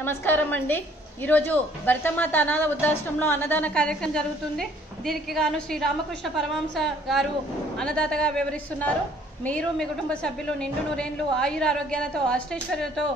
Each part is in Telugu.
నమస్కారం అండి. ఈరోజు భరతమాత అనాథ వృద్ధాశ్రమంలో అన్నదాన కార్యక్రమం జరుగుతుంది. దీనికి గాను శ్రీ రామకృష్ణ పరమహంస గారు అన్నదాతగా వివరిస్తున్నారు. మీరు మీ కుటుంబ సభ్యులు నిండు నూరేండ్లు ఆయురారోగ్యాలతో అష్టైశ్వర్యతో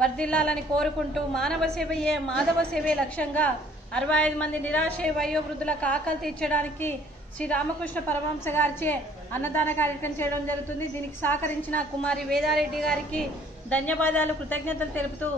వర్ధిల్లాలని కోరుకుంటూ మానవ సేవయే మాధవ సేవే లక్ష్యంగా అరవై ఐదు మంది నిరాశ వయోవృద్ధులకు ఆకలి తీర్చడానికి శ్రీ రామకృష్ణ పరమహంస గారిచే అన్నదాన కార్యక్రమం చేయడం జరుగుతుంది. దీనికి సహకరించిన కుమారి వేదారెడ్డి గారికి ధన్యవాదాలు కృతజ్ఞతలు తెలుపుతూ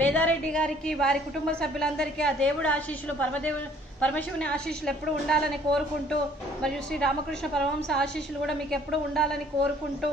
వేదారెడ్డి గారికి వారి కుటుంబ సభ్యులందరికీ ఆ దేవుడు ఆశీస్సులు పరమదేవుడు పరమశివుని ఆశీస్సులు ఎప్పుడు ఉండాలని కోరుకుంటూ మరియు శ్రీ రామకృష్ణ పరమహంస ఆశీస్సులు కూడా మీకు ఎప్పుడు ఉండాలని కోరుకుంటూ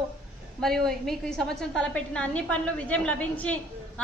మరియు మీకు ఈ సంవత్సరం తలపెట్టిన అన్ని పనులు విజయం లభించి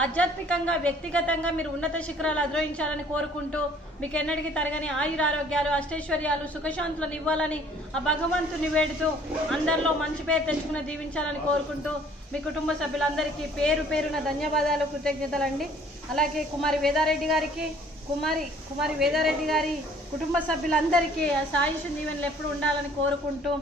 ఆధ్యాత్మికంగా వ్యక్తిగతంగా మీరు ఉన్నత శిఖరాలు అధిరోహించాలని కోరుకుంటూ మీకు ఎన్నటికీ తరగని ఆయురారోగ్యాలు అష్టైశ్వర్యాలు సుఖశాంతులను ఇవ్వాలని ఆ భగవంతుని వేడుతూ అందరిలో మంచి పేరు తెచ్చుకుని దీవించాలని కోరుకుంటూ మీ కుటుంబ సభ్యులందరికీ పేరు పేరున ధన్యవాదాలు కృతజ్ఞతలండి అలాగే కుమారి వేదారెడ్డి గారికి కుమారి కుమారి వేదారెడ్డి గారి కుటుంబ సభ్యులందరికీ ఆ సాయుష దీవెనలు ఎప్పుడు ఉండాలని కోరుకుంటూ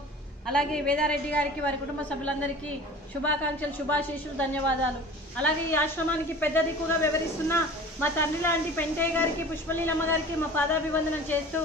అలాగే వేదారెడ్డి గారికి వారి కుటుంబ సభ్యులందరికీ శుభాకాంక్షలు శుభాశీషులు ధన్యవాదాలు. అలాగే ఈ ఆశ్రమానికి పెద్ద దిక్కుగా వివరిస్తున్న మా తండ్రి లాంటి పెంటయ్య గారికి పుష్పలీలమ్మ గారికి మా పాదాభివందనం చేస్తూ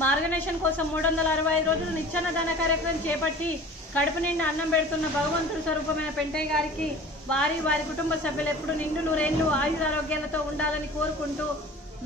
మా ఆర్గనైజేషన్ కోసం మూడు వందల అరవై ఐదు రోజులు దాన కార్యక్రమం చేపట్టి కడుపు నిండి అన్నం పెడుతున్న భగవంతుడి స్వరూపమైన పెంటయ్య గారికి వారి వారి కుటుంబ సభ్యులు ఎప్పుడు నిండు నూరేళ్ళు ఆయురారోగ్యాలతో ఉండాలని కోరుకుంటూ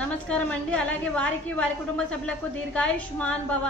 నమస్కారం అండి. అలాగే వారికి వారి కుటుంబ సభ్యులకు దీర్ఘాయుష్మాన్ భవ.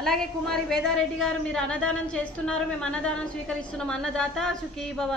అలాగే కుమారి వేదారెడ్డి గారు మీరు అన్నదానం చేస్తున్నారు మేము అన్నదానం స్వీకరిస్తున్నాం. అన్నదాత సుఖీ భవ.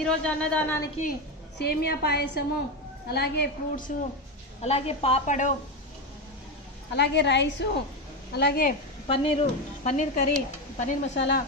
ఈరోజు అన్నదానానికి సేమియా పాయసము అలాగే ఫ్రూట్స్ అలాగే పాపడు అలాగే రైసు అలాగే పన్నీరు పన్నీర్ కర్రీ పన్నీర్ మసాలా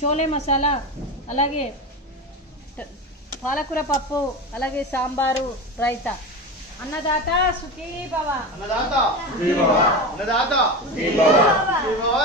చోలే మసాలా అలాగే పాలకూర పప్పు అలాగే సాంబారు రైతా. अन्नदाता सुखी भव अन्नदाता सुखी भव अन्नदाता सुखी भव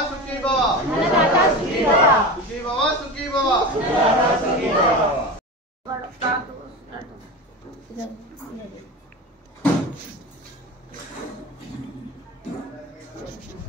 सुखी भव अन्नदाता सुखी भव सुखी भव सुखी भव अन्नदाता सुखी भव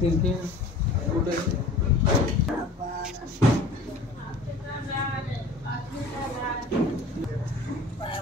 तिरके उठे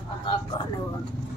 पता कौन है।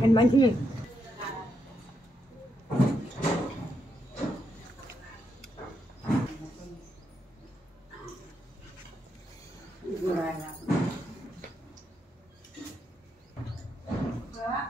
Ăn bánh gì? Hãy subscribe